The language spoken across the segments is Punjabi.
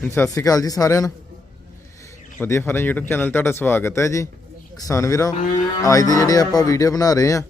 ਸਤਿ ਸ਼੍ਰੀ ਅਕਾਲ ਜੀ ਸਾਰਿਆਂ ਨੂੰ। ਵਧੀਆ ਫਾਰਮ YouTube ਚੈਨਲ ਤੁਹਾਡਾ ਸਵਾਗਤ ਹੈ ਜੀ। ਕਿਸਾਨ ਵੀਰਾਂ, ਅੱਜ ਦੀ ਜਿਹੜੀ ਆਪਾਂ ਵੀਡੀਓ ਬਣਾ ਰਹੇ ਆ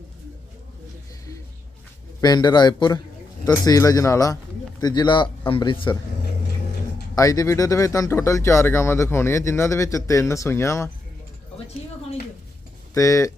ਪਿੰਡ ਰਾਏਪੁਰ, ਤਹਿਸੀਲ ਅਜਨਾਲਾ ਤੇ ਜ਼ਿਲ੍ਹਾ ਅੰਮ੍ਰਿਤਸਰ। ਅੱਜ ਦੀ ਵੀਡੀਓ ਦੇ ਵਿੱਚ ਤੁਹਾਨੂੰ ਟੋਟਲ 4 ਗਾਵਾਂ ਦਿਖਾਉਣੀਆਂ, ਜਿਨ੍ਹਾਂ ਦੇ ਵਿੱਚ ਤਿੰਨ ਸੂਈਆਂ ਵਾ ਬੱਚੀ ਤੇ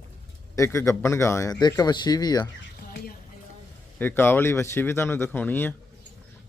ਇੱਕ ਗੱਬਣ ਗਾਂ ਆ ਤੇ ਇੱਕ ਵੱਛੀ ਵੀ ਆ। ਇਹ ਆਹ ਵੱਛੀ ਵੀ ਤੁਹਾਨੂੰ ਦਿਖਾਉਣੀ ਆ।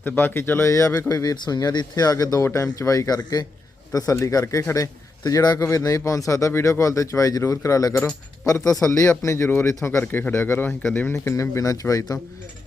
ਤੇ ਬਾਕੀ ਚਲੋ ਇਹ ਆ ਵੀ ਕੋਈ ਵੀਰ ਸੂਈਆਂ ਦੀ ਇੱਥੇ ਆ ਕੇ ਦੋ ਟਾਈਮ ਚਵਾਈ ਕਰਕੇ ਤਸੱਲੀ ਕਰਕੇ ਖੜੇ। ਤੇ ਜਿਹੜਾ ਕੋਈ ਵੀਰ ਨਹੀਂ ਪਹੁੰਚ ਸਕਦਾ ਵੀਡੀਓ ਕਾਲ ਤੇ ਚਵਾਈ ਜ਼ਰੂਰ ਕਰਾ ਲਿਆ ਕਰੋ। ਪਰ ਤਸੱਲੀ ਆਪਣੀ ਜ਼ਰੂਰ ਇੱਥੋਂ ਕਰਕੇ ਖੜਿਆ ਕਰੋ। ਅਸੀਂ ਕਦੇ ਵੀ ਨਹੀਂ ਕਿੰਨੇ ਬਿਨਾ ਚਵਾਈ ਤੋਂ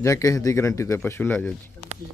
ਜਾਂ ਕਿਸੇ ਦੀ ਗਾਰੰਟੀ ਤੇ ਪਸ਼ੂ ਲੈ ਜਾਓ ਜੀ।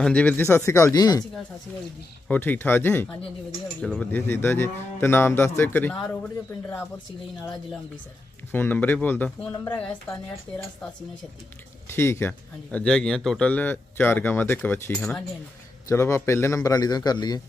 ਹਾਂਜੀ ਵੀਰ ਜੀ ਸਤਿ ਸ਼੍ਰੀ ਅਕਾਲ ਜੀ। ਸਤਿ ਸ਼੍ਰੀ ਅਕਾਲ ਸਤਿ ਸ਼੍ਰੀ ਅਕਾਲ ਜੀ। ਹੋ ਠੀਕ ਠਾਕ ਜੀ? ਹਾਂਜੀ ਹਾਂਜੀ ਵਧੀਆ ਵਧੀਆ। ਚਲੋ ਵਧੀਆ ਚਾਹੀਦਾ ਜੀ। ਤੇ ਨਾਮ ਦੱਸ ਦਿਓ ਕਰੀ ਨਾ ਰੋਬਟ ਜੋ ਪਿੰਡ ਰਾਪੁਰ ਸਿਲੇ ਨਾਲਾ ਜ਼ਿਲ੍ਹਾ ਅੰਮ੍ਰਿਤਸਰ। ਫੋਨ ਨੰਬਰ ਹੀ ਬੋਲ ਦੋ ਫੋਨ ਨੰਬਰ ਹੈਗਾ 9781387936 ਠੀਕ ਹੈ। ਹਾਂਜੀ। ਅੱਜ ਹੈਗੀਆਂ ਟੋਟਲ 4 ਗਾਵਾਂ ਤੇ ਇੱਕ ਵੱਛੀ ਹੈ ਨਾ ਹਾਂਜੀ ਹਾਂਜੀ। ਚਲੋ ਆਪਾਂ ਪਹਿਲੇ ਨੰਬਰ ਵਾਲੀ ਤੋਂ ਕਰ ਲਈਏ।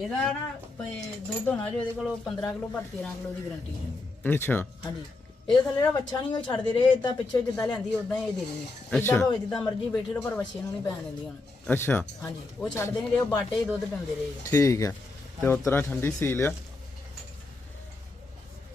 ਇਹਦਾ ਨਾ ਪ- ਦੁੱਧ ਹੋਣਾ ਜੋ ਇਹਦੇ ਕੋਲ 15 ਕਿਲੋ ਪਰ 13 ਕਿਲੋ ਦੀ ਗਾਰੰਟੀ ਹੈ। ਅੱਛਾ। ਹਾਂਜੀ। ਇਹਦੇ ਥੱਲੇ ਨਾ ਬੱਚਾ ਨਹੀਂ ਉਹ ਛੱਡਦੇ ਰਹੇ ਇਦਾਂ ਪਿੱਛੇ ਜਿੱਦਾਂ ਲਿਆਂਦੀ ਉਦਾਂ ਹੀ ਇਹ ਦੇਣੀ ਹੈ। ਇਦਾਂ ਭਾਵੇਂ ਜਿੱਦਾਂ ਮਰਜ਼ੀ ਬੈਠੇ ਰਹੋ ਪਰ ਬੱਚੇ ਨੂੰ ਨਹੀਂ ਪੈਣ ਦਿੰਦੀ ਹੁਣ। ਅੱਛਾ। ਹਾਂਜੀ। ਉਹ ਛੱਡਦੇ ਨਹੀਂ ਰਹੇ ਉਹ ਬਾਟੇ ਹੀ ਦੁੱਧ ਪਿੰਦੇ ਰਹੇ ਠੀਕ ਹੈ। ਤੇ ਉਸ ਤਰ੍ਹਾਂ ਠੰਡੀ ਸੀਲ ਆ।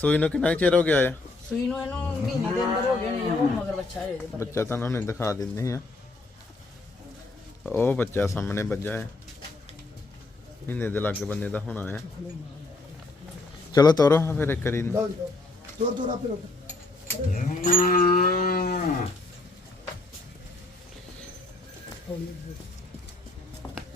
ਸੂਈ ਨੂੰ ਕਿੰਨਾ ਕੁ ਚਿਰ ਹੋ ਗਿਆ ਆ? ਸੂਈ ਨੂੰ ਇਹਨੂੰ ਮਹੀਨੇ ਦੇ ਅੰਦਰ ਹੋ ਗਏ ਨੇ ਉਹ ਮਗਰ ਬੱਚਾ ਬੱਚਾ ਤੁਹਾਨੂੰ ਹੁਣੇ ਦਿਖਾ ਦਿੰਦੇ ਆ। ਉਹ ਬੱਚਾ ਸਾਹਮਣੇ ਵੱਜਾ ਆ। ਮਹੀਨੇ ਦੇ ਲੱਗ ਬੰਨੇ ਦਾ ਹੋਣਾ ਆ। ਚਲੋ ਤੋਰੋ ਹਾਂ ਫਿਰ ਇੱਕ ਵਾਰੀ। ਨੂੰ।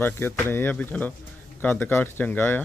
ਬਾਕੀ ਉਤਰੇ ਇਹ ਆ ਵੀ ਚਲੋ ਕੱਦ ਕਾਠ ਚੰਗਾ ਆ।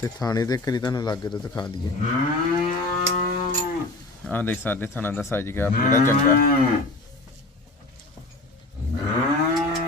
ਤੇ ਥਾਣੇ ਦੇ ਕਰੀ ਤੁਹਾਨੂੰ ਲੱਗ ਤੇ ਦਿਖਾ ਦਈਏ। ਆਹ ਦੇਖ ਸਾਡੇ ਥਾਣਾ ਦਾ ਸਾਈਜ਼ ਗਿਆ ਜਿਹੜਾ ਚੰਗਾ।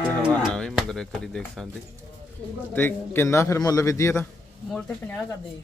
ਤੇ ਹਵਾਨਾ ਵੀ ਮਗਰ ਇੱਕ ਦੇਖ ਸਕਦੇ। ਤੇ ਕਿੰਨਾ ਫਿਰ ਮੁੱਲ ਵਿਧੀ ਇਹਦਾ? ਮੁੱਲ ਤੇ 50 ਕਰਦੇ।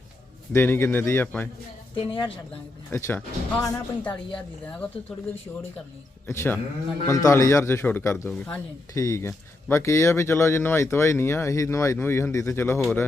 ਦੇਣੀ ਕਿੰਨੇ ਦੀ ਆਪਾਂ? ਇਹ? 3000 ਛੱਡ ਦਾਂਗੇ। ਅੱਛਾ। ਹਾਂ ਨਾ 45000 ਦੀ ਦੇਣਾ ਕੋ ਥੋੜੀ ਬਹੁਤੀ ਛੋੜ ਹੀ ਕਰਨੀ। ਅੱਛਾ 45000 ਚ ਛੋਟ ਕਰ ਦੋਗੇ? ਹਾਂਜੀ। ਠੀਕ ਹੈ। ਬਾਕੀ ਇਹ ਆ ਵੀ ਚਲੋ ਜੇ ਨਵਾਈ ਧਵਾਈ ਨਹੀਂ ਆ ਇਹੀ ਨਵਾਈ ਨਵਾਈ ਹੁੰਦੀ ਤੇ ਚਲੋ ਹੋਰ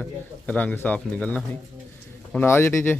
ਰੰਗ ਸਾਫ਼ ਨਿਕਲਣਾ ਸੀ। ਹੁਣ ਆ ਜਿਹੜੀ ਜੇ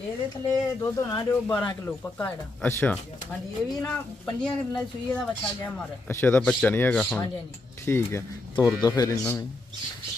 ਇਹਦੇ ਥੱਲੇ ਦੁੱਧ ਹੋਣਾ ਜੋ 12 ਕਿਲੋ ਪੱਕਾ ਜਿਹੜਾ। ਅੱਛਾ। ਹਾਂਜੀ ਇਹ ਵੀ ਨਾ ਪੰਜੀਆਂ ਕਿੰਨਾ ਸੂਈ ਇਹਦਾ ਬੱਚਾ ਗਿਆ ਮਾਰ ਅੱਛਾ ਇਹਦਾ ਬੱਚਾ ਨਹੀਂ ਹੈਗਾ ਹੁਣ। ਹਾਂਜੀ ਹਾਂਜੀ। ਠੀਕ ਹੈ। ਤੋਰ ਦੋ ਫਿਰ ਇਹਨਾਂ ਨੂੰ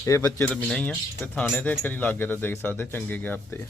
ਇਹ ਬੱਚੇ ਤਾਂ ਬਿਨਾਂ ਹੀ ਆ। ਤੇ ਥਾਣੇ ਦੇ ਇੱਕ ਲਾਗੇ ਤਾਂ ਦੇਖ ਸਕਦੇ, ਚੰਗੇ ਗੈਪ ਤੇ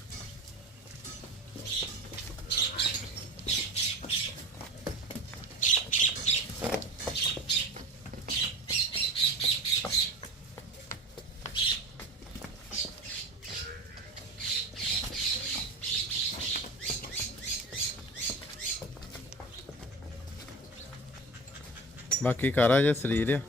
ਬਾਕੀ ਕਾਰਾ ਜਿਹਾ ਸਰੀਰ ਆ।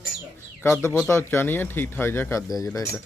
ਕੱਦ ਬਹੁਤਾ ਉੱਚਾ ਨਹੀਂ ਹੈ ਠੀਕ ਠਾਕ ਜਿਹਾ ਕੱਦ ਆ ਜਿਹੜਾ ਇਹਦਾ।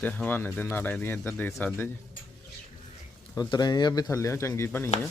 ਤੇ ਹਵਾਨੇ ਦੇ ਨਾਲ ਇਹਦੀਆਂ ਇੱਧਰ ਦੇਖ ਸਕਦੇ ਜੀ। ਉਤਰਾ ਇਹ ਵੀ ਥੱਲਿਆਂ ਚੰਗੀ ਬਣੀ ਆ।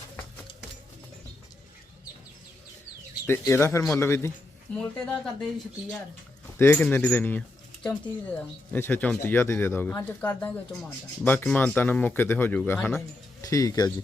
ਤੇ ਇਹਦਾ ਫਿਰ ਮੁੱਲ ਵੀ ਦੀ? ਮੁੱਲ ਤੇ ਦਾ ਕਰਦੇ 36000 ਤੇ ਇਹ ਕਿੰਨੇ ਦੀ ਦੇਣੀ ਆ? 34 ਦੀ ਦਾਂਗੇ। ਅੱਛਾ 34000 ਦੀ ਦੇ ਦੋਗੇ। ਹਾਂ ਜੋ ਕਰ ਦਾਂਗੇ ਚੋਂ ਮਾਰਦਾ ਬਾਕੀ ਮਾਨਤਾ ਨਾਲ ਮੌਕੇ ਤੇ ਹੋ ਜਾਊਗਾ ਹਨਾ। ਠੀਕ ਹੈ ਜੀ।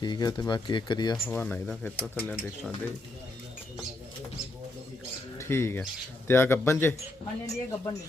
ਠੀਕ ਹੈ ਤੇ ਬਾਕੀ ਇੱਕ ਰਿਆ ਹਵਾਨਾ ਇਹਦਾ ਫਿਰ ਤਾਂ ਥੱਲੇ ਦੇਖ ਸਕਦੇ ਜੀ। ਠੀਕ ਹੈ। ਤੇ ਆ ਗੱਬਨ ਜੇ? ਹਾਂਜੀ ਹਾਂਜੀ ਇਹ ਗੱਬਨ ਨੇ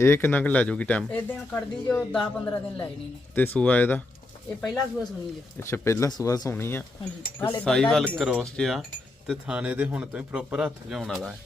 ਇਹ ਕਿੰਨਾ ਕੁ ਲੈ ਜਾਊਗੀ ਟਾਈਮ ਇਹ ਦਿਨ ਖੜਦੀ ਜੋ 10 15 ਦਿਨ ਲੈ ਜਣੀ ਤੇ ਸੂਆ ਇਹਦਾ? ਇਹ ਪਹਿਲਾ ਸੂਆ ਸੁਣੀ ਜੋ। ਅੱਛਾ ਪਹਿਲਾ ਸੂਆ ਸੋਣੀ ਆ। ਹਾਂਜੀ ਤੇ ਹਾਲੇ ਸਾਈਵਾਲ ਕਰੋਸ ਚ ਆ ਤੇ ਥਾਣੇ ਦੇ ਹੁਣ ਤੋਂ ਹੀ ਪ੍ਰੋਪਰ ਹੱਥ ਜਾਉਣ ਵਾਲਾ ਹੈ।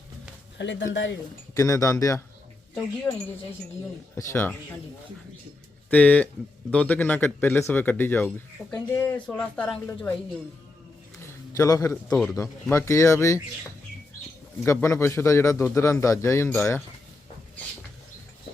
ਹਲੇ ਦੰਦਾ ਜੀ ਕਿੰਨੇ ਦੰਦ ਆ? ਚੌਗੀ ਹੋਣੀ ਜੇ ਚਾਹੀ ਸਿੱਧੀ ਹੋਣੀ। ਅੱਛਾ। ਹਾਂਜੀ। ਤੇ ਦੁੱਧ ਕਿੰਨਾ ਕੱਢ- ਪਹਿਲੇ ਸਵੇ ਕੱਢੀ ਜਾਊਗੀ? ਉਹ ਕਹਿੰਦੇ 16 17 ਕਿਲੋ ਚਵਾਈ ਦੇਊਗੀ। ਚਲੋ ਫਿਰ ਤੋਰ ਦੋ। ਬਾਕੀ ਇਹ ਆ ਵੀ ਗੱਬਨ ਪਸ਼ੂ ਦਾ ਜਿਹੜਾ ਦੁੱਧ ਦਾ ਅੰਦਾਜ਼ਾ ਹੀ ਹੁੰਦਾ ਆ।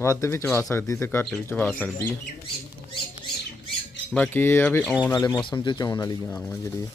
ਵੱਧ ਵੀ ਚਵਾ ਸਕਦੀ ਤੇ ਘੱਟ ਵੀ ਚਵਾ ਸਕਦੀ ਆ। ਬਾਕੀ ਇਹ ਆ ਵੀ ਆਉਣ ਵਾਲੇ ਮੌਸਮ 'ਚ ਚੋਣ ਵਾਲੀ ਗਾਂ ਆ ਜਿਹੜੀ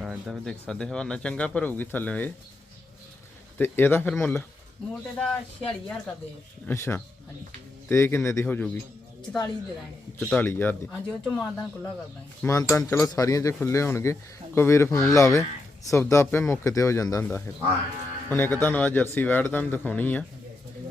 ਹਾਂ ਇਦਾਂ ਵੀ ਦੇਖ ਸਕਦੇ ਹਵਾਨਾ ਚੰਗਾ ਭਰੂਗੀ ਥੱਲੇ ਇਹ। ਤੇ ਇਹਦਾ ਫਿਰ ਮੁੱਲ? ਮੁੱਲ ਤੇ ਦਾ 46000 ਕਰਦੇ ਜੀ ਅੱਛਾ। ਹਾਂਜੀ। ਤੇ ਇਹ ਕਿੰਨੇ ਦੀ ਹੋ ਜਾਊਗੀ? 44 ਦੇ ਦਾਂਗੇ। 44000 ਦੀ। ਹਾਂਜੀ ਉਹ ਚ ਮਾਨਦਾਨ ਖੁੱਲਾ ਕਰ ਦਾਂਗੇ। ਮਾਨਤਾਨ ਚਲੋ ਸਾਰੀਆਂ ਚ ਖੁੱਲੇ ਹੋਣਗੇ ਕੋਈ ਵੀਰ ਫੋਨ ਲਾਵੇ ਸੌਦਾ ਆਪੇ ਮੌਕੇ ਤੇ ਹੋ ਜਾਂਦਾ ਹੁੰਦਾ ਹੈ ਹੁਣ ਇੱਕ ਤੁਹਾਨੂੰ ਆ ਜਰਸੀ ਵੈੜ ਤੁਹਾਨੂੰ ਦਿਖਾਉਣੀ ਆ।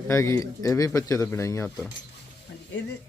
ਹੈਗੀ ਇਹ ਵੀ ਬੱਚੇ ਤੋਂ ਬਿਨਾਂ ਹੀ ਆ ਉੱਤਰ। ਹਾਂਜੀ ਇਹਦੇ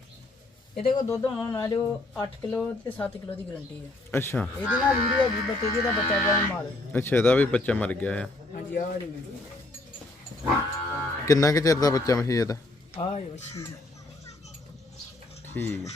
ਇਹਦੇ ਕੋਲ ਦੁੱਧ ਹੋਣਾ ਨਾ ਜੋ 8 ਕਿਲੋ ਤੇ 7 ਕਿਲੋ ਦੀ ਗਰੰਟੀ ਹੈ ਅੱਛਾ। ਇਹਦੀ ਨਾਲ ਵੀਡੀਓ ਹੈਗੀ ਬੱਚੇ ਦੀ ਦਾ ਬੱਚਾ ਬੜਾ ਮਾਲ ਅੱਛਾ ਇਹਦਾ ਵੀ ਬੱਚਾ ਮਰ ਗਿਆ ਆ। ਹਾਂਜੀ ਵਾਲੀ ਵੀਡੀਓ ਕਿੰਨਾ ਕੁ ਚਿਰ ਦਾ ਬੱਚਾ ਮਹੀ ਇਹਦਾ? ਹੈ ਵਸ਼ੀ ਠੀਕ।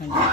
ਹਾਂਜੀ।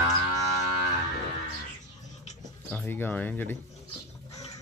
ਆਹੀ ਗਾਂ ਹੈ ਜਿਹੜੀ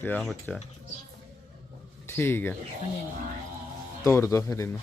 ਤੇ ਆਹ ਬੱਚਾ। ਹੈ। ਠੀਕ ਹੈ ਹਾਂਜੀ। ਤੋਰ ਦੋ ਫਿਰ ਇਹਨੂੰ।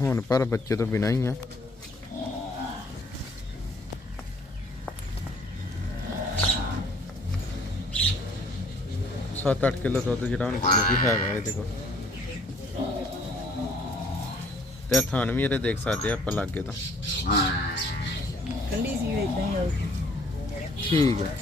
ਹੁਣ ਪਰ ਬੱਚੇ ਤੋਂ ਬਿਨਾਂ ਹੀ ਆ। ਸੱਤ ਅੱਠ ਕਿਲੋ ਦੁੱਧ ਜਿਹੜਾ ਹੁਣ ਕਿਲੋ ਵੀ ਹੈਗਾ ਇਹਦੇ ਕੋਲ। ਤੇ ਥਾਨ ਵੀ ਇਹਦੇ ਦੇਖ ਸਕਦੇ ਆ ਆਪਾਂ ਲਾਗੇ ਤਾਂ। ਠੰਡੀ ਸੀ ਇਦਾਂ ਹੀ ਆਉ ਠੀਕ ਹੈ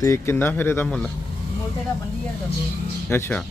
ਤੇ ਕਿੰਨਾ ਫਿਰ ਇਹਦਾ ਮੁੱਲ? ਮੁੱਲ ਤੇ ਦਾ 25000 ਕਰਦੇ ਅੱਛਾ।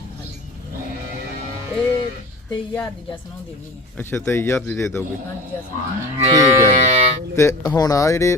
ਇਹ 23000 ਦੀ ਜਸ ਨੂੰ ਦੇਣੀ ਹੈ। ਅੱਛਾ 23000 ਦੀ ਦੇ ਦੋਗੇ। ਹਾਂਜੀ ਠੀਕ ਹੈ ਜੀ। ਤੇ ਹੁਣ ਆ ਜਿਹੜੀ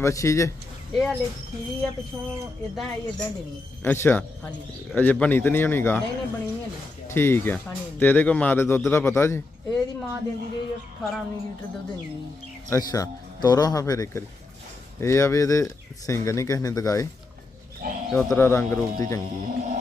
ਵੱਛੀ ਜੇ? ਇਹ ਹਲੇ ਖੀਰੀ ਆ ਪਿੱਛੋਂ ਇਦਾਂ ਹੈ ਇਦਾਂ ਦੇਣੀ ਹੈ। ਅੱਛਾ। ਹਾਂਜੀ। ਅਜੇ ਬਣੀ ਤੇ ਨਹੀਂ ਹੋਣੀ ਗਾ? ਨਹੀਂ ਨਹੀਂ ਬਣੀ ਨਹੀਂ ਹਲੇ ਠੀਕ ਹੈ। ਹਾਂਜੀ। ਤੇ ਇਹਦੇ ਕੋਲ ਮਾਂ ਦੇ ਦੁੱਧ ਦਾ ਪਤਾ ਜੀ? ਇਹਦੀ ਮਾਂ ਦਿੰਦੀ ਰਹੀ 18 19 ਲੀਟਰ ਦੁੱਧ ਦਿੰਦੀ ਰਹੀ ਅੱਛਾ ਤੋਰੋ ਹਾਂ ਫਿਰ ਇੱਕ ਵਾਰੀ। ਇਹ ਆ ਵੀ ਇਹਦੇ ਸਿੰਘ ਨਹੀਂ ਕਿਸੇ ਨੇ ਦਗਾਏ। ਤੇ ਉਤਰਾ ਰੰਗ ਰੂਪ ਦੀ ਚੰਗੀ ਹੈ।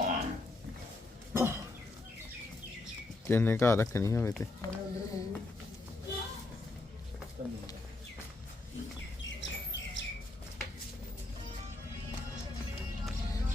ਕਿੰਨੇ ਘਰ ਰੱਖਣੀ ਹੋਵੇ ਤੇ।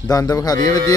ਦੰਦ ਵਿਖਾ ਦਈਏ ਵੀਰ ਜੀ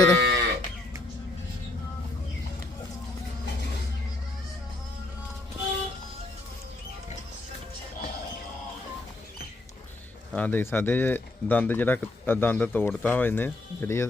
ਆ ਦੇਖ ਸਕਦੇ ਜੇ ਦੰਦ ਜਿਹੜਾ ਦੰਦ ਤੋੜਤਾ ਹੋਏ ਨੇ ਜਿਹੜੀ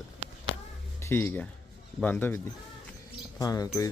ਠੀਕ ਹੈ। ਬੰਦ ਵਿਧੀ ਭਾਵੇਂ ਕੋਈ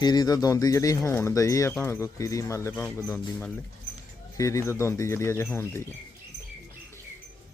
ਖੀਰੀ ਤੋਂ ਦੋਂਦੀ ਜਿਹੜੀ ਹੋਣ ਦਈ ਆ ਭਾਵੇਂ ਕੋਈ ਖੀਰੀ ਮੰਨ ਲੈ ਭਾਵੇਂ ਕੋਈ ਦੋਂਦੀ ਮੰਨ ਲੈ ਖੀਰੀ ਤੋਂ ਦੋਂਦੀ ਜਿਹੜੀ ਅਜੇ ਹੋਣ ਦਈ ਹੈ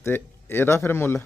ਤੇ ਇਹਦਾ ਫਿਰ ਮੁੱਲ?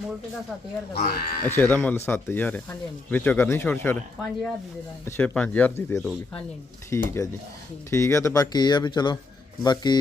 ਮੁੱਲ ਤੇ ਦਾ 7000 ਕਰਦੇ ਅੱਛਾ ਇਹਦਾ ਮੁੱਲ 7000 ਹੈ ਹਾਂਜੀ ਹਾਂਜੀ। ਵਿੱਚੋਂ ਕਰਨੀ ਛੋੜ ਛੋੜ 5000 ਦੀ ਦੇ ਦਾਂਗੇ। ਅੱਛਾ 5000 ਦੀ ਦੇ ਦੋਗੇ? ਹਾਂਜੀ ਹਾਂਜੀ। ਠੀਕ ਹੈ ਜੀ। ਠੀਕ। ਹੈ ਤੇ ਬਾਕੀ ਇਹ ਆ ਵੀ ਚਲੋ ਬਾਕੀ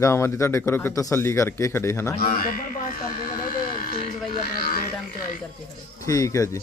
ਗਾਵਾਂ ਦੀ ਤੁਹਾਡੇ ਕੋਲ ਤਸੱਲੀ ਕਰਕੇ ਖੜੇ ਹਨਾ? ਹਾਂਜੀ ਗੱਬਰ ਪਾਸ ਕਰਕੇ ਖੜੇ ਤੇ ਸੂਈ ਦਵਾਈ ਆਪਣੇ ਦੋ ਟਾਈਮ ਚਵਾਈ ਕਰਕੇ ਖੜੇ। ਠੀਕ ਹੈ ਜੀ।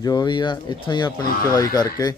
ਜੋ ਵੀ ਆ ਇੱਥੋਂ ਹੀ ਆਪਣੀ ਚਵਾਈ ਕਰਕੇ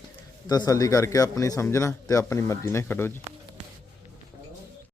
ਤਸੱਲੀ ਕਰਕੇ ਆਪਣੀ ਸਮਝਣਾ ਤੇ ਆਪਣੀ ਮਰਜ਼ੀ ਨਾਲ ਖੜੋ ਜੀ।